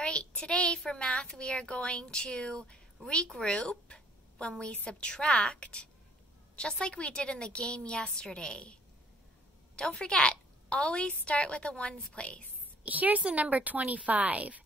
All right, today for math, we are going to regroup when we subtract, just like we did in the game yesterday. Don't forget, always start with a ones place. Here's the number 25.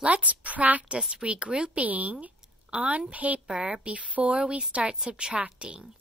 Let's practice regrouping on paper before we start subtracting.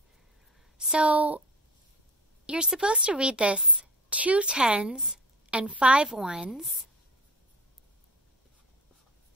So, you're supposed to read this two tens and five ones.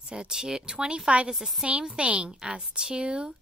So two, 25 is the same thing as two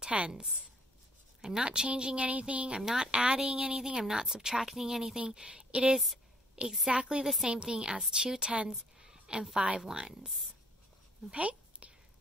tens. I'm not changing anything. I'm not adding anything. I'm not subtracting anything. It is exactly the same thing as two tens and five ones. Okay?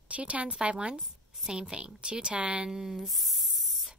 Two tens, five ones, same thing. Two tens,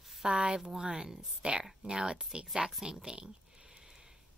five ones. There. Now it's the exact same thing.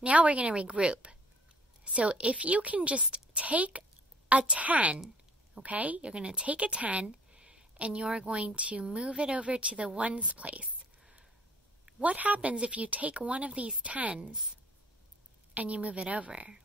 Now we're going to regroup. So if you can just take a 10, okay? You're going to take a 10 and you're going to move it over to the ones place. What happens if you take one of these 10s and you move it over?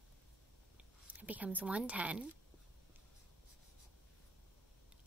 It becomes 110.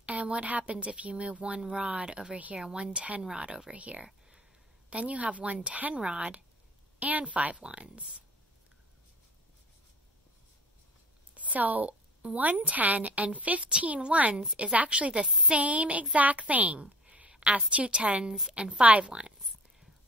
And what happens if you move one rod over here, one 10 rod over here? Then you have one 10 rod and five ones. So 110 and 15 ones is actually the same exact thing as two tens and five ones.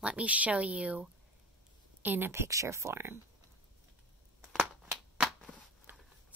Let me show you in a picture form.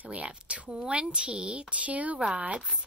So we have 22 rods,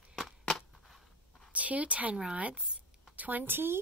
two 10 rods, 20,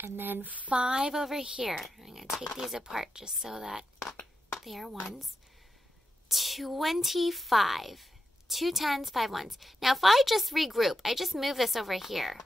and then five over here. I'm going to take these apart just so that they are ones. 25. Two tens, five ones. Now, if I just regroup, I just move this over here.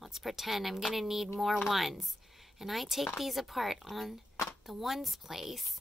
Let's pretend I'm going to need more ones. And I take these apart on the ones place.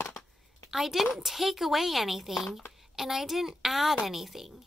I didn't take away anything, and I didn't add anything.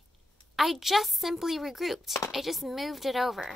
I just simply regrouped. I just moved it over.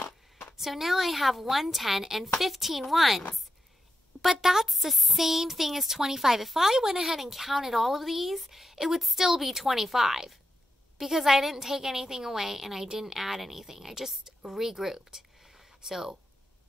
So now I have 110 and 15 ones. But that's the same thing as 25. If I went ahead and counted all of these, it would still be 25 because I didn't take anything away and I didn't add anything. I just regrouped. So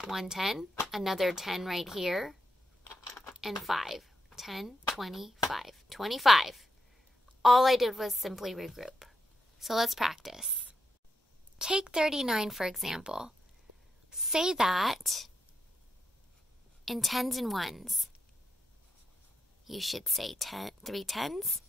110, another 10 right here, and 5. 10, 25, 25. All I did was simply regroup. So let's practice. Take 39 for example. Say that in tens and ones. You should say ten, three tens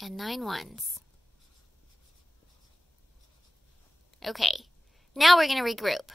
and nine ones. Okay, now we're going to regroup.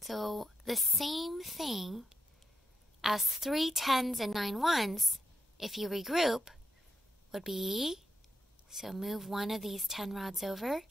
So the same thing as three tens and nine ones, if you regroup, would be so move one of these 10 rods over,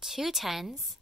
two tens,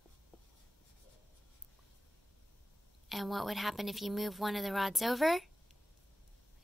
And what would happen if you move one of the rods over?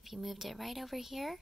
If you moved it right over here,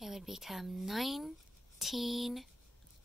it would become 19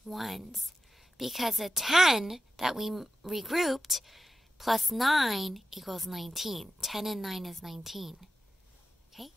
ones. Because a 10 that we regrouped plus 9 equals 19. 10 and 9 is 19. Okay?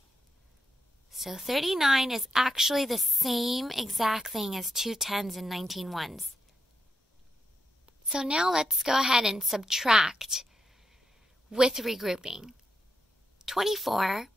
So 39 is actually the same exact thing as two 10s and 19 ones. So now let's go ahead and subtract with regrouping. 24.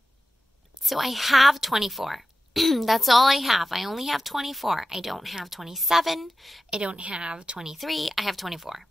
So I have 24. That's all I have. I only have 24. I don't have 27. I don't have 23. I have 24.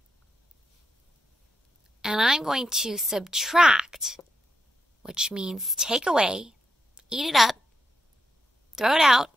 And I'm going to subtract, which means take away, eat it up, throw it out.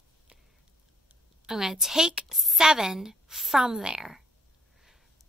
I'm going to take 7 from there.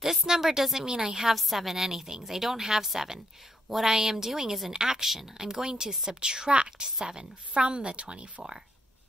This number doesn't mean I have seven anythings. I don't have seven. What I am doing is an action. I'm going to subtract seven from the 24.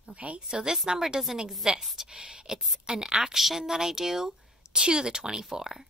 Okay, so this number doesn't exist. It's an action that I do to the 24.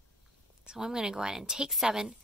So I'm going to go ahead and take 7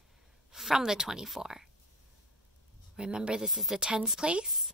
from the 24. Remember, this is the tens place.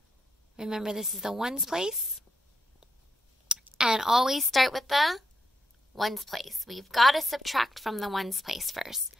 Remember, this is the ones place. And always start with the ones place. We've got to subtract from the ones place first.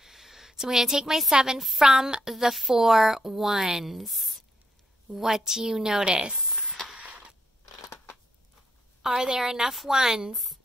So I'm going to take my 7 from the four ones. What do you notice? Are there enough ones?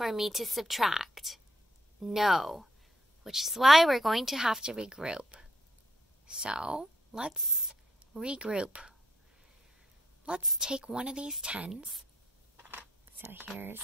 for me to subtract? No, which is why we're going to have to regroup. So let's regroup. Let's take one of these tens. So here's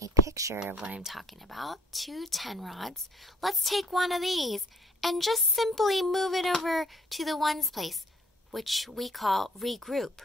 a picture of what I'm talking about. Two 10 rods. Let's take one of these and just simply move it over to the ones place, which we call regroup.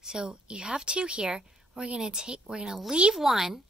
So you have two here. We're going to take, we're going to leave one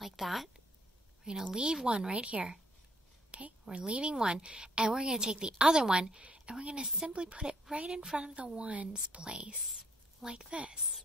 like that. We're going to leave one right here. Okay, we're leaving one and we're going to take the other one and we're going to simply put it right in front of the ones place like this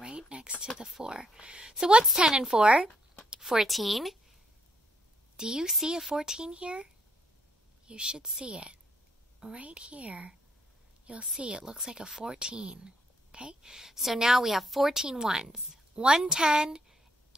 right next to the 4. So what's 10 and 4? 14. Do you see a 14 here? You should see it. Right here. You'll see it looks like a 14. Okay? So now we have 14 ones. 1 10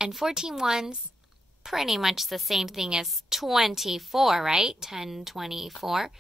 and 14 ones. Pretty much the same thing as 24, right? 10, 24.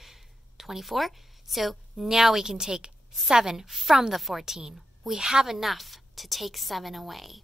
24. So now we can take 7 from the 14. We have enough to take 7 away.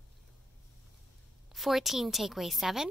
14 take away 7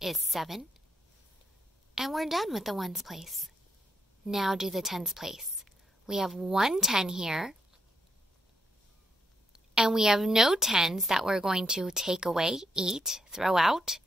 is 7. And we're done with the ones place. Now do the tens place. We have one 10 here. And we have no tens that we're going to take away, eat, throw out.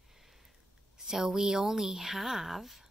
So we only have,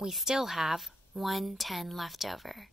we still have one 10 left over.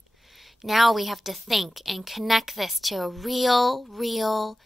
Now we have to think and connect this to a real, real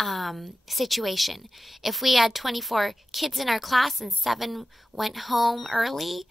um, situation. If we had 24 kids in our class and seven went home early,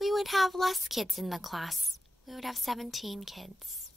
we would have less kids in the class. We would have 17 kids.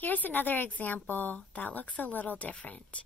Here's another example that looks a little different.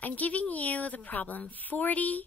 I'm giving you the problem 40,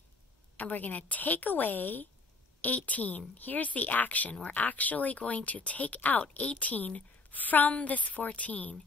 and we're going to take away 18. Here's the action. We're actually going to take out 18 from this 14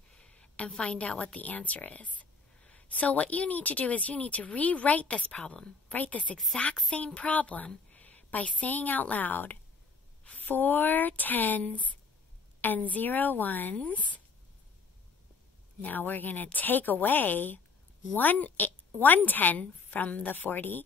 and find out what the answer is. So what you need to do is you need to rewrite this problem. Write this exact same problem by saying out loud four tens and zero ones. Now we're going to take away one, one 10 from the 40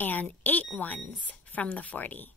and eight ones from the 40.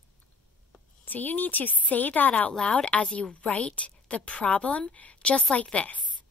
So you need to say that out loud as you write the problem, just like this.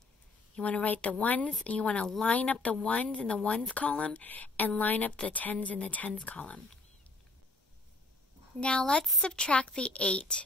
You want to write the ones, you want to line up the ones in the ones column and line up the tens in the tens column. Now let's subtract the eight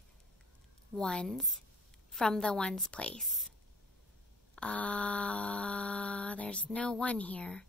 ones from the ones place. Uh, there's no one here.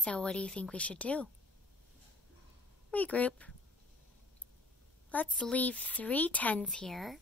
So what do you think we should do? Regroup. Let's leave three tens here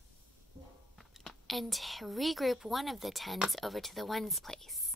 and regroup one of the tens over to the ones place.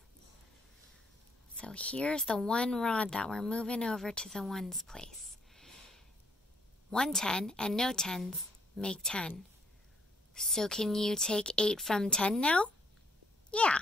So here's the one rod that we're moving over to the ones place. One ten and no tens make ten. So can you take eight from ten now? Yeah.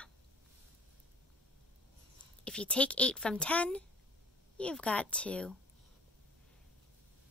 If you take eight from ten, you've got two.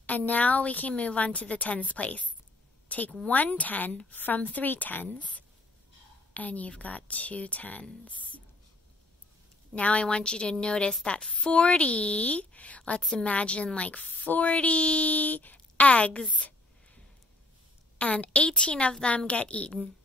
And now we can move on to the tens place. Take one ten from three tens, and you've got two tens. Now I want you to notice that 40, let's imagine like 40 eggs, and 18 of them get eaten.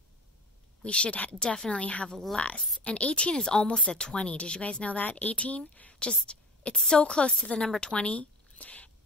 We should ha definitely have less. And 18 is almost a 20. Did you guys know that? 18? Just, it's so close to the number 20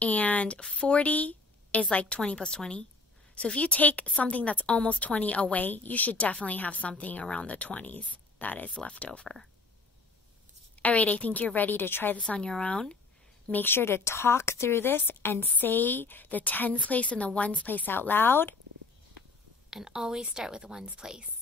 and 40 is like 20 plus 20. So if you take something that's almost 20 away, you should definitely have something around the 20s that is left over. All right, I think you're ready to try this on your own. Make sure to talk through this and say the tens place and the ones place out loud. And always start with the ones place.